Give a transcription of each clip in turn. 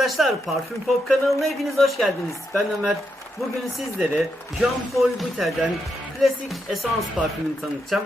arkadaşlar, Parfüm Pop kanalına hepiniz hoş geldiniz. Ben Ömer. Bugün sizlere Jean Paul Gauter'den klasik Essence parfümünü tanıtacağım.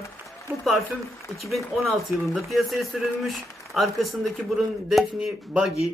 Bu parfüm 2016 yılında piyasaya sürülmüş. Arkasındaki burun Daphne Buggy.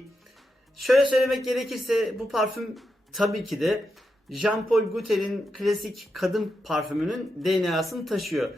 Şöyle söylemek gerekirse bu parfüm tabii ki de Jean Paul Gauter'in klasik kadın parfümünün DNA'sını taşıyor.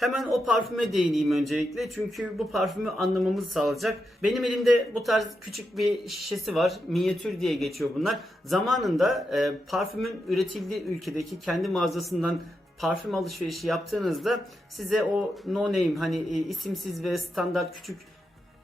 Hemen o parfüme değineyim öncelikle çünkü bu parfümü anlamamızı sağlayacak. Benim elimde bu tarz küçük bir şişesi var. Minyatür diye geçiyor bunlar. Zamanında e, parfümün üretildiği ülkedeki kendi mağazasından parfüm alışverişi yaptığınızda size o no name hani e, isimsiz ve standart küçük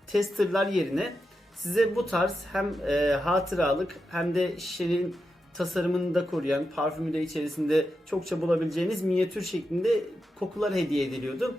testerlar yerine size bu tarz hem e, hatıralık hem de şişenin tasarımını da koruyan, parfümü de içerisinde çokça bulabileceğiniz minyatür şeklinde kokular hediye ediliyordu.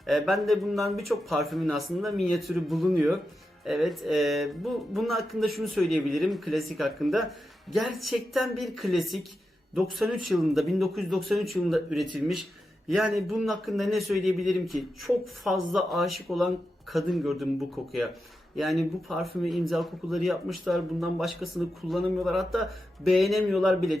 E, ben de bundan birçok parfümün aslında minyatürü bulunuyor. Evet, e, bu bunun hakkında şunu söyleyebilirim klasik hakkında. Gerçekten bir klasik 93 yılında 1993 yılında üretilmiş. Yani bunun hakkında ne söyleyebilirim ki? Çok fazla aşık olan kadın gördüm bu kokuya. Yani bu parfümü imza kokuları yapmışlar. Bundan başkasını kullanamıyorlar. Hatta beğenemiyorlar bile.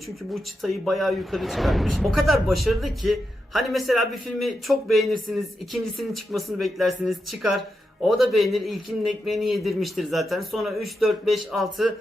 Çünkü bu çıtayı bayağı yukarı çıkartmış. O kadar başarılı ki hani mesela bir filmi çok beğenirsiniz. ikincisinin çıkmasını beklersiniz. Çıkar. O da beğenir. İlkinin ekmeğini yedirmiştir zaten. Sonra 3, 4, 5, 6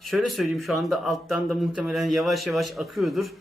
şöyle söyleyeyim şu anda alttan da muhtemelen yavaş yavaş akıyordur.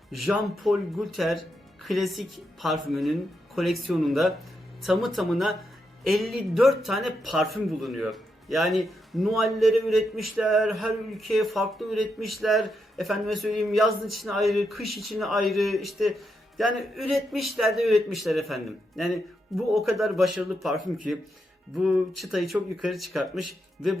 Jean Paul Gaultier klasik parfümünün koleksiyonunda tamı tamına 54 tane parfüm bulunuyor. Yani Noel'lere üretmişler, her ülkeye farklı üretmişler. Efendime söyleyeyim yazın için ayrı, kış için ayrı işte yani üretmişler de üretmişler efendim. Yani bu o kadar başarılı parfüm ki bu çıtayı çok yukarı çıkartmış ve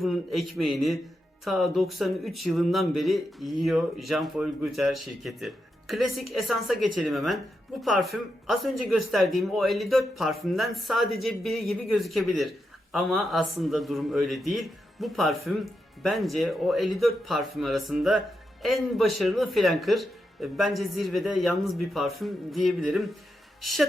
bunun ekmeğini ta 93 yılından beri yiyor Jean Paul Gaultier şirketi. Klasik esansa geçelim hemen. Bu parfüm az önce gösterdiğim o 54 parfümden sadece biri gibi gözükebilir. Ama aslında durum öyle değil. Bu parfüm bence o 54 parfüm arasında en başarılı flanker. Bence zirvede yalnız bir parfüm diyebilirim. Şişe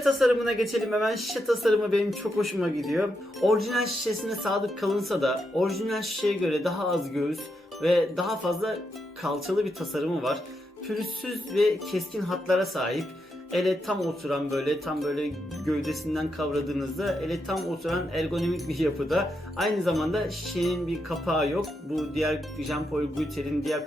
tasarımına geçelim hemen. Şişe tasarımı benim çok hoşuma gidiyor. Orijinal şişesine sadık kalınsa da orijinal şişeye göre daha az göğüs ve daha fazla kalçalı bir tasarımı var. Pürüzsüz ve keskin hatlara sahip. Ele tam oturan böyle tam böyle gövdesinden kavradığınızda ele tam oturan ergonomik bir yapıda. Aynı zamanda şişenin bir kapağı yok. Bu diğer Jean Paul Gaultier'in diğer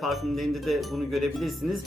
parfümlerinde de bunu görebilirsiniz.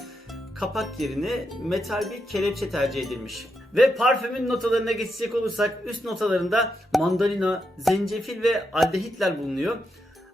Kapak yerine metal bir kelepçe tercih edilmiş. Ve parfümün notalarına geçecek olursak üst notalarında mandalina, zencefil ve aldehitler bulunuyor.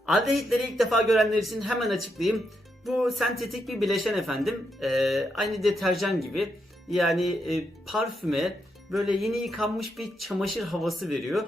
Aldehitleri ilk defa görenler için hemen açıklayayım. Bu sentetik bir bileşen efendim. Ee, aynı deterjan gibi. Yani e, parfüme böyle yeni yıkanmış bir çamaşır havası veriyor.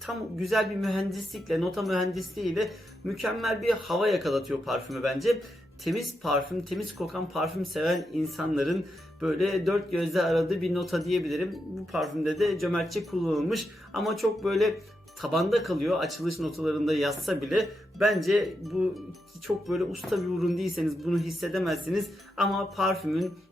Tam güzel bir mühendislikle, nota mühendisliğiyle mükemmel bir hava yakalatıyor parfümü bence. Temiz parfüm, temiz kokan parfüm seven insanların böyle dört gözle aradığı bir nota diyebilirim. Bu parfümde de cömertçe kullanılmış ama çok böyle tabanda kalıyor açılış notalarında yazsa bile bence bu çok böyle usta bir ürün değilseniz bunu hissedemezsiniz ama parfümün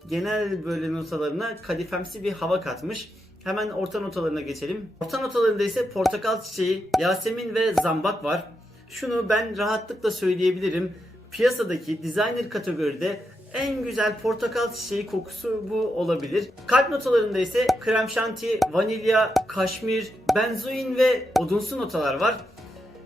genel böyle notalarına kadifemsi bir hava katmış. Hemen orta notalarına geçelim. Orta notalarında ise portakal çiçeği, yasemin ve zambak var. Şunu ben rahatlıkla söyleyebilirim. Piyasadaki designer kategoride en güzel portakal çiçeği kokusu bu olabilir. Kalp notalarında ise krem şanti, vanilya, kaşmir, benzoin ve odunsu notalar var.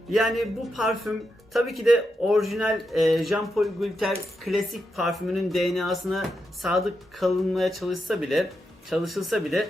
Yani bu parfüm tabii ki de orijinal e, Jean Paul Gaultier klasik parfümünün DNA'sına sadık kalınmaya çalışsa bile, çalışılsa bile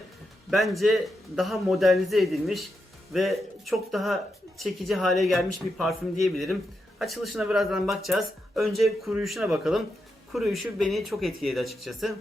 bence daha modernize edilmiş ve çok daha çekici hale gelmiş bir parfüm diyebilirim. Açılışına birazdan bakacağız. Önce kuruyuşuna bakalım. Kuruyuşu beni çok etkiledi açıkçası.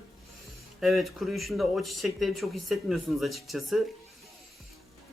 Evet kuruyuşunda o çiçekleri çok hissetmiyorsunuz açıkçası.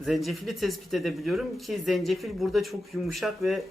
Zencefili tespit edebiliyorum ki zencefil burada çok yumuşak ve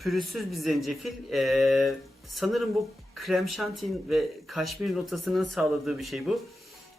pürüzsüz bir zencefil. Ee, sanırım bu krem şantin ve kaşmir notasının sağladığı bir şey bu.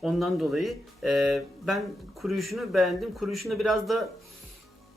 Ondan dolayı e, ben kuruyuşunu beğendim. Kuruyuşunda biraz da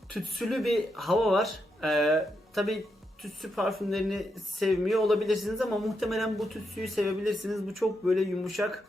tütsülü bir hava var. Ee, tabii tütsü parfümlerini sevmiyor olabilirsiniz ama muhtemelen bu tütsüyü sevebilirsiniz. Bu çok böyle yumuşak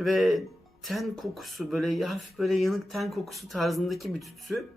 ve ten kokusu böyle hafif böyle yanık ten kokusu tarzındaki bir tütsü.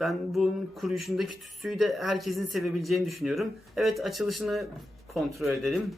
Ben bunun kuruyuşundaki tütsüyü de herkesin sevebileceğini düşünüyorum. Evet açılışını kontrol edelim.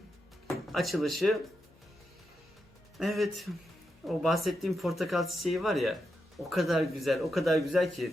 Açılışı. Evet. O bahsettiğim portakal çiçeği var ya. O kadar güzel, o kadar güzel ki.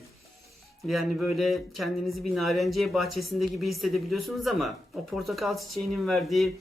Yani böyle kendinizi bir narenciye bahçesinde gibi hissedebiliyorsunuz ama o portakal çiçeğinin verdiği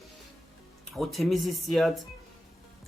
o temiz hissiyat,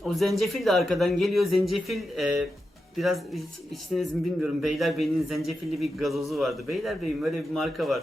o zencefil de arkadan geliyor. Zencefil e, biraz hiç içtiniz mi bilmiyorum. Beylerbeyi'nin zencefilli bir gazozu vardı. Beylerbeyi'nin böyle bir marka var.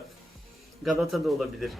Galata'da olabilir.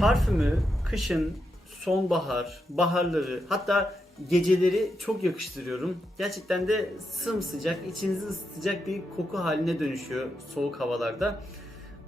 Parfümü kışın, sonbahar, baharları hatta geceleri çok yakıştırıyorum. Gerçekten de sımsıcak, içinizi ısıtacak bir koku haline dönüşüyor soğuk havalarda.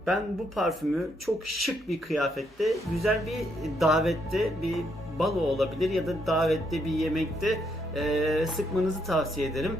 Ben bu parfümü çok şık bir kıyafette, güzel bir davette, bir balo olabilir ya da davette bir yemekte eee, sıkmanızı tavsiye ederim.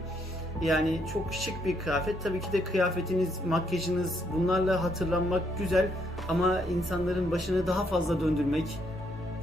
Yani çok şık bir kıyafet. Tabii ki de kıyafetiniz, makyajınız bunlarla hatırlanmak güzel ama insanların başını daha fazla döndürmek,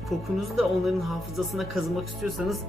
kokunuzu da onların hafızasına kazımak istiyorsanız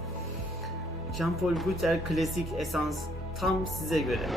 Jean Paul Gaultier Klasik Esans tam size göre.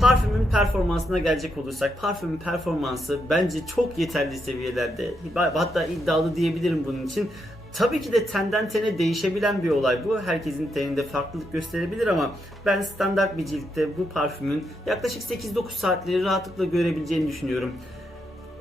Parfümün performansına gelecek olursak parfümün performansı bence çok yeterli seviyelerde. Hatta iddialı diyebilirim bunun için. Tabii ki de tenden tene değişebilen bir olay bu. Herkesin teninde farklılık gösterebilir ama ben standart bir ciltte bu parfümün yaklaşık 8-9 saatleri rahatlıkla görebileceğini düşünüyorum.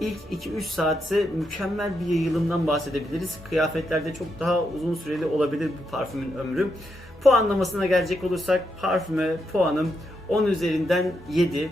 İlk 2-3 saati mükemmel bir yayılımdan bahsedebiliriz. Kıyafetlerde çok daha uzun süreli olabilir bu parfümün ömrü. Puanlamasına gelecek olursak parfüme puanım 10 üzerinden 7.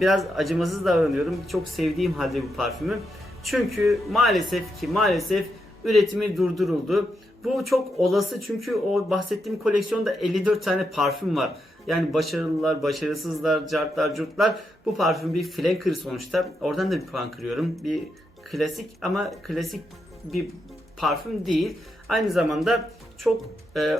Biraz acımasız davranıyorum. Çok sevdiğim halde bu parfümü. Çünkü maalesef ki maalesef üretimi durduruldu. Bu çok olası çünkü o bahsettiğim koleksiyonda 54 tane parfüm var. Yani başarılılar, başarısızlar, cartlar, curtlar. Bu parfüm bir flanker sonuçta. Oradan da bir puan kırıyorum. Bir klasik ama klasik bir parfüm değil. Aynı zamanda çok e,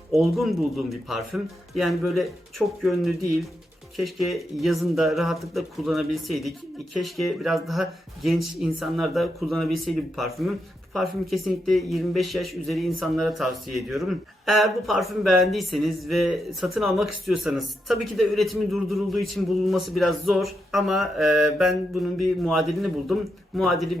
olgun bulduğum bir parfüm. Yani böyle çok yönlü değil. Keşke yazında rahatlıkla kullanabilseydik. Keşke biraz daha genç insanlar da kullanabilseydi bu parfümü. Parfümü kesinlikle 25 yaş üzeri insanlara tavsiye ediyorum. Eğer bu parfümü beğendiyseniz ve satın almak istiyorsanız tabii ki de üretimi durdurulduğu için bulunması biraz zor ama e, ben bunun bir muadilini buldum. Muadili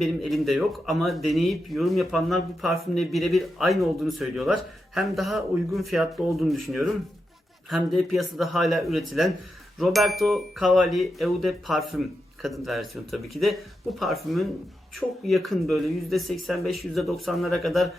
benim elimde yok ama deneyip yorum yapanlar bu parfümle birebir aynı olduğunu söylüyorlar. Hem daha uygun fiyatlı olduğunu düşünüyorum hem de piyasada hala üretilen Roberto Cavalli Eau de Parfüm kadın versiyonu tabii ki de bu parfümün çok yakın böyle %85 %90'lara kadar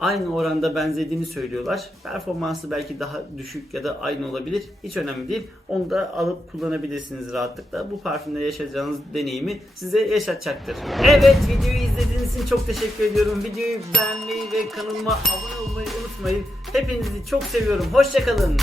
aynı oranda benzediğini söylüyorlar. Performansı belki daha düşük ya da aynı olabilir. Hiç önemli değil. Onu da alıp kullanabilirsiniz rahatlıkla. Bu parfümle yaşayacağınız deneyimi size yaşatacaktır. Evet videoyu izlediğiniz için çok teşekkür ediyorum. Videoyu beğenmeyi ve kanalıma abone olmayı unutmayın. Hepinizi çok seviyorum. Hoşçakalın.